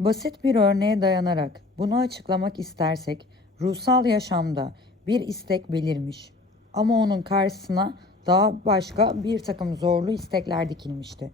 Basit bir örneğe dayanarak bunu açıklamak istersek ruhsal yaşamda bir istek belirmiş ama onun karşısına daha başka bir takım zorlu istekler dikilmişti.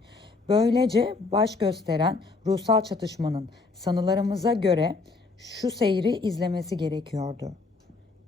Böylece baş gösteren ruhsal çatışmanın sanılarımıza göre şu seyri izlemesi gerekiyordu.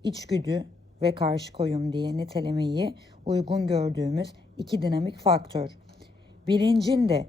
İçgüdü ve karşı koyum diye nitelemeyi uygun gördüğümüz iki dinamik faktör. Birincinde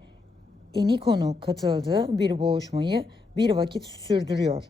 Eniko'nu katıldığı bir boğuşmayı bir vakit sürdürüyor.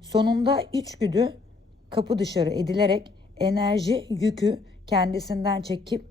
Sonunda içgüdü kapı dışarı edilerek enerji yükü kendisinden çekip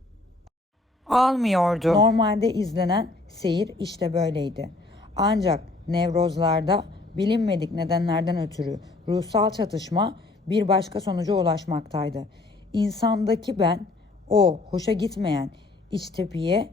almıyordu. Normalde izlenen seyir işte böyleydi. Ancak nevrozlarda bilinmedik nedenlerden ötürü ruhsal çatışma bir başka sonuca ulaşmaktaydı. İnsandaki ben o hoşa gitmeyen iç tepiye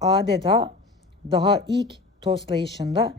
adeta daha ilk toslayışında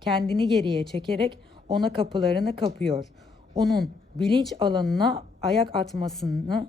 kendini geriye çekerek ona kapılarını kapıyor. Onun bilinç alanına ayak atmasını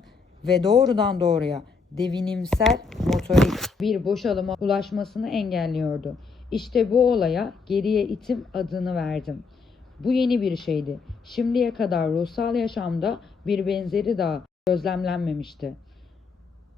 ve doğrudan doğruya devinimsel motorik bir boşalıma ulaşmasını engelliyordu. İşte bu olaya geriye itim adını verdim. Bu yeni bir şeydi. Şimdiye kadar ruhsal yaşamda bir benzeri daha gözlemlenmemişti.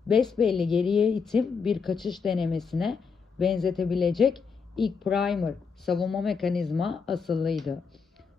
Besbelli geriye itim bir kaçış denemesine benzetebilecek ilk primer savunma mekanizma asıllıydı.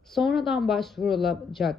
Sonradan başvurulacak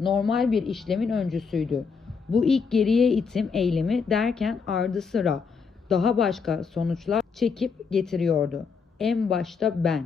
normal bir işlemin öncüsüydü. Bu ilk geriye itim eylemi derken ardı sıra daha başka sonuçlar çekip getiriyordu. En başta ben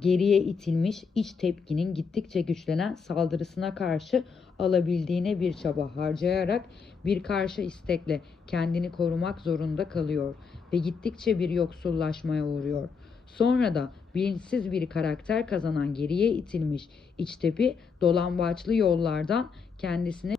geriye itilmiş iç tepkinin gittikçe güçlenen saldırısına karşı alabildiğine bir çaba harcayarak bir karşı istekle kendini korumak zorunda kalıyor ve gittikçe bir yoksullaşmaya uğruyor. Sonra da bilinçsiz bir karakter kazanan geriye itilmiş iç tepi dolambaçlı yollardan kendisine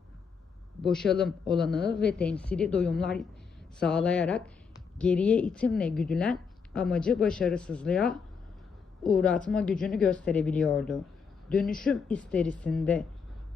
boşalım olanağı ve temsili doyumlar sağlayarak geriye itimle güdülen amacı başarısızlığa uğratma gücünü gösterebiliyordu. Dönüşüm isterisinde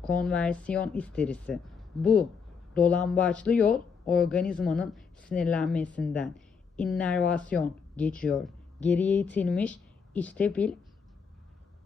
konversiyon isterisi. Bu dolambaçlı yol organizmanın sinirlenmesinden innervasyon geçiyor. Geriye itilmiş istepil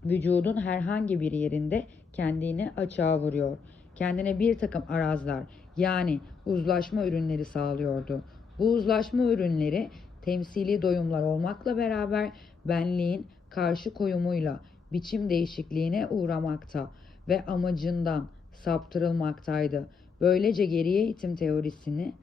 vücudun herhangi bir yerinde kendini açığa vuruyor. Kendine bir takım arazlar yani uzlaşma ürünleri sağlıyordu. Bu uzlaşma ürünleri temsili doyumlar olmakla beraber benliğin karşı koyumuyla biçim değişikliğine uğramakta ve amacından saptırılmaktaydı. Böylece geriye itim teorisini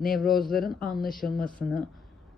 nevrozların anlaşılmasını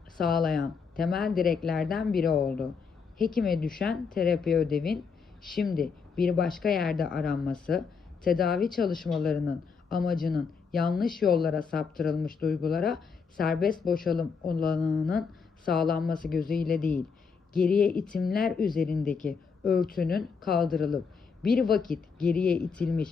sağlayan temel direklerden biri oldu. Hekime düşen terapi ödevin şimdi bir başka yerde aranması, tedavi çalışmalarının amacının yanlış yollara saptırılmış duygulara serbest boşalım olanağının sağlanması gözüyle değil, geriye itimler üzerindeki örtünün kaldırılıp bir vakit geriye itilmiş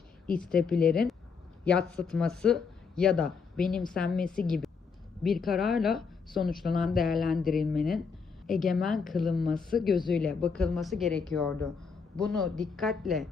istepilerin yatsıtması ya da benimsenmesi gibi bir kararla sonuçlanan değerlendirilmenin egemen kılınması gözüyle bakılması gerekiyordu. Bunu dikkatle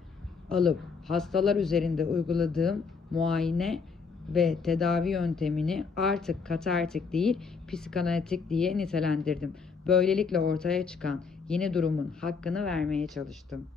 alıp hastalar üzerinde uyguladığım muayene ve tedavi yöntemini artık katartik değil psikanalitik diye nitelendirdim. Böylelikle ortaya çıkan yeni durumun hakkını vermeye çalıştım.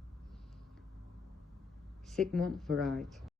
Sigmund Freud